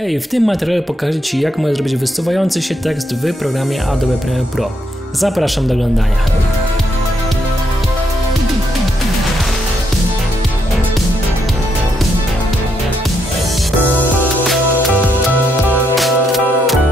Hej, w tym materiale pokażę Ci jak możesz zrobić wysuwający się tekst w programie Adobe Premiere Pro. Zapraszam do oglądania.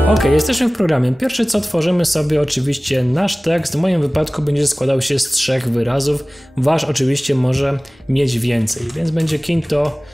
Ok, jesteśmy w programie. Pierwsze co tworzymy sobie oczywiście nasz tekst. W moim wypadku będzie składał się z trzech wyrazów. Wasz oczywiście może mieć więcej, więc będzie kinto,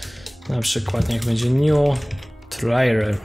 na przykład niech będzie new trailer,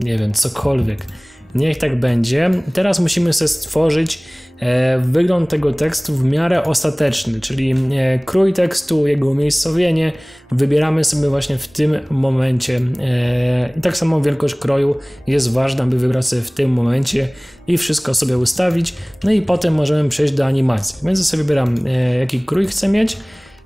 nie wiem, cokolwiek. Niech tak będzie. Teraz musimy sobie stworzyć e, wygląd tego tekstu w miarę ostateczny, czyli e, krój tekstu, jego umiejscowienie wybieramy sobie właśnie w tym momencie. E, I tak samo wielkość kroju jest ważna, by wybrać sobie w tym momencie i wszystko sobie ustawić. No i potem możemy przejść do animacji. Więc sobie wybieram jaki krój chcę mieć.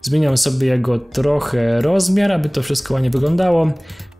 Zmieniam sobie jego trochę rozmiar, aby to wszystko ładnie wyglądało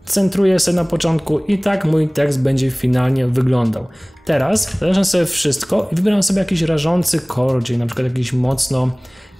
centruję sobie na początku i tak mój tekst będzie finalnie wyglądał. Teraz zaznaczam sobie wszystko i wybieram sobie jakiś rażący kolor, czyli na przykład jakiś mocno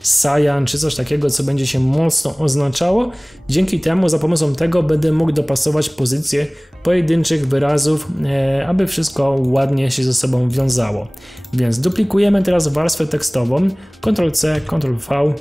cyan czy coś takiego, co będzie się mocno oznaczało. Dzięki temu, za pomocą tego będę mógł dopasować pozycję pojedynczych wyrazów, e, aby wszystko ładnie się ze sobą wiązało. Więc duplikujemy teraz warstwę tekstową, Ctrl-C, Ctrl-V,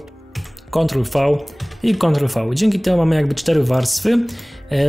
Ctrl-V i Ctrl-V. Dzięki temu mamy jakby cztery warstwy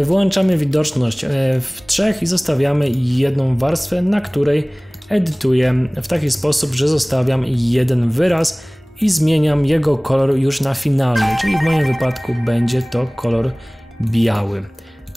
włączamy widoczność e, w trzech i zostawiamy jedną warstwę, na której edytuję w taki sposób, że zostawiam jeden wyraz i zmieniam jego kolor już na finalny, czyli w moim wypadku będzie to kolor biały.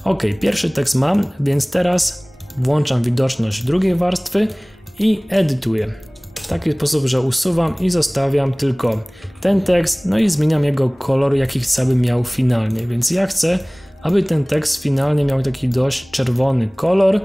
Ok, pierwszy tekst mam, więc teraz włączam widoczność drugiej warstwy i edytuję. W taki sposób, że usuwam i zostawiam tylko ten tekst, no i zmieniam jego kolor, jaki chcę, by miał finalnie. Więc ja chcę, aby ten tekst finalnie miał taki dość czerwony kolor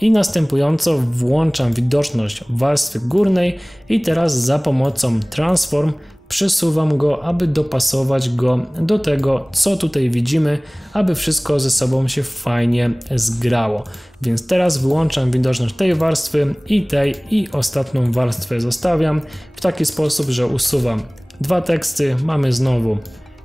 i następująco włączam widoczność warstwy górnej i teraz za pomocą transform przesuwam go, aby dopasować go do tego, co tutaj widzimy, aby wszystko ze sobą się fajnie zgrało. Więc teraz wyłączam widoczność tej warstwy i tej i ostatnią warstwę zostawiam w taki sposób, że usuwam dwa teksty. Mamy znowu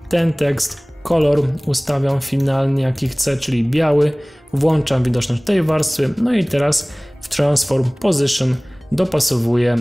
ten tekst kolor ustawiam finalnie jaki chcę, czyli biały, włączam widoczność tej warstwy, no i teraz w Transform Position dopasowuję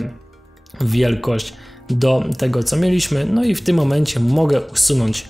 wielkość do tego co mieliśmy, no i w tym momencie mogę usunąć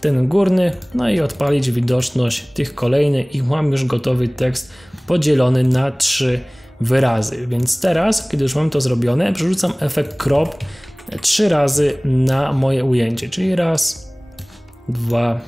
ten górny, no i odpalić widoczność tych kolejnych i mam już gotowy tekst podzielony na trzy wyrazy. Więc teraz, kiedy już mam to zrobione, przerzucam efekt crop trzy razy na moje ujęcie, czyli raz, 2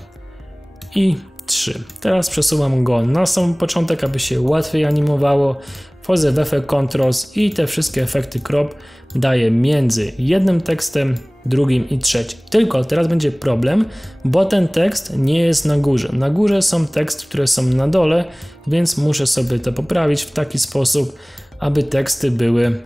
i 3. Teraz przesuwam go na sam początek, aby się łatwiej animowało. Wchodzę w efekt Controls i te wszystkie efekty crop daję między jednym tekstem, drugim i trzecim. Tylko teraz będzie problem, bo ten tekst nie jest na górze. Na górze są teksty, które są na dole, więc muszę sobie to poprawić w taki sposób, aby teksty były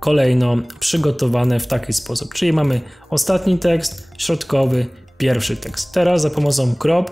kolejno przygotowane w taki sposób. Czyli mamy ostatni tekst, środkowy pierwszy tekst. Teraz za pomocą crop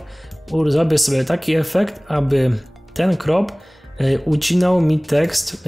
zrobię sobie taki efekt, aby ten crop e, ucinał mi tekst e,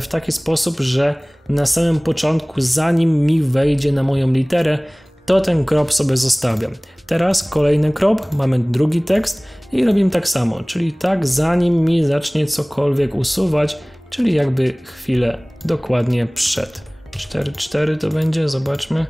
w taki sposób, że na samym początku, zanim mi wejdzie na moją literę, to ten crop sobie zostawiam. Teraz kolejny crop, mamy drugi tekst i robimy tak samo, czyli tak zanim mi zacznie cokolwiek usuwać, czyli jakby chwilę dokładnie przed. 4-4 to będzie, zobaczmy.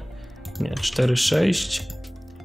Nie, 4-6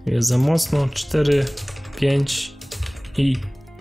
jest za mocno, 4, 5 i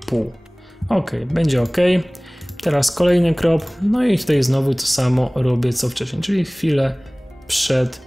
pół. Ok, będzie ok. Teraz kolejny krop, no i tutaj znowu to samo robię co wcześniej, czyli chwilę przed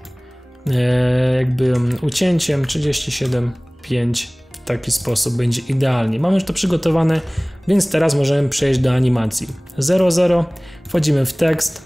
e, jakby ucięciem 37, 5 w taki sposób będzie idealnie. Mamy już to przygotowane, więc teraz możemy przejść do animacji. 00, wchodzimy w tekst,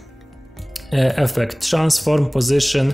e, efekt transform, position,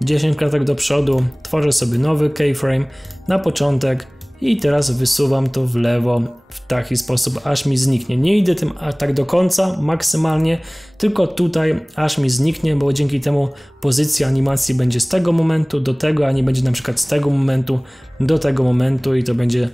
10 klatek do przodu, tworzę sobie nowy keyframe na początek i teraz wysuwam to w lewo w taki sposób, aż mi zniknie. Nie idę tym tak do końca, maksymalnie, tylko tutaj aż mi zniknie, bo dzięki temu pozycja animacji będzie z tego momentu do tego, a nie będzie na przykład z tego momentu do tego momentu i to będzie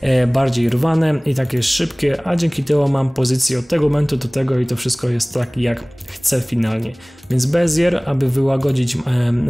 e, bardziej rwane i takie szybkie, a dzięki temu mam pozycję od tego momentu do tego i to wszystko jest tak jak chcę finalnie. Więc Bezier, aby wyłagodzić,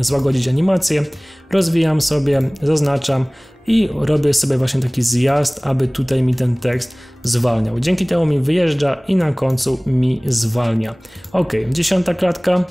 złagodzić animację, rozwijam sobie, zaznaczam i robię sobie właśnie taki zjazd, aby tutaj mi ten tekst zwalniał. Dzięki temu mi wyjeżdża i na końcu mi zwalnia. Ok, dziesiąta klatka.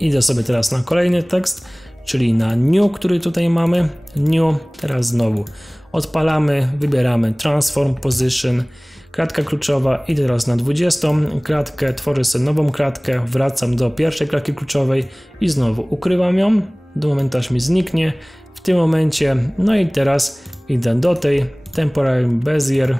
Idę sobie teraz na kolejny tekst, czyli na new, który tutaj mamy. New, teraz znowu odpalamy, wybieramy transform position, klatka kluczowa i teraz na 20 klatkę, tworzę sobie nową klatkę, wracam do pierwszej klatki kluczowej i znowu ukrywam ją do momentu aż mi zniknie w tym momencie, no i teraz idę do tej temporary bezier,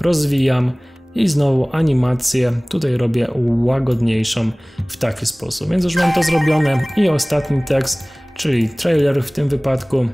rozwijam i znowu animację tutaj robię łagodniejszą w taki sposób, więc już mam to zrobione i ostatni tekst, czyli trailer w tym wypadku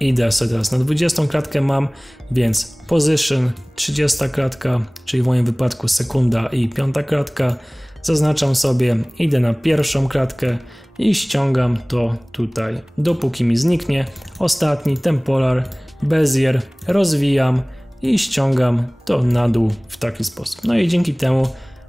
Idę sobie teraz na 20 klatkę mam, więc position 30 klatka, czyli w moim wypadku sekunda i piąta klatka. Zaznaczam sobie, idę na pierwszą klatkę i ściągam to tutaj, dopóki mi zniknie. Ostatni temporar, bezier, rozwijam i ściągam to na dół w taki sposób. No i dzięki temu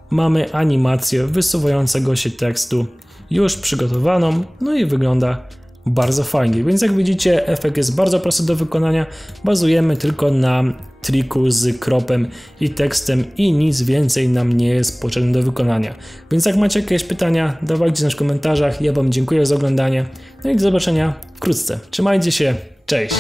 mamy animację wysuwającego się tekstu już przygotowaną, no i wygląda bardzo fajnie. Więc jak widzicie, efekt jest bardzo prosty do wykonania. Bazujemy tylko na triku z kropem i tekstem i nic więcej nam nie jest potrzebne do wykonania. Więc jak macie jakieś pytania, dawajcie znać w komentarzach. Ja Wam dziękuję za oglądanie. No i do zobaczenia wkrótce. Trzymajcie się, cześć!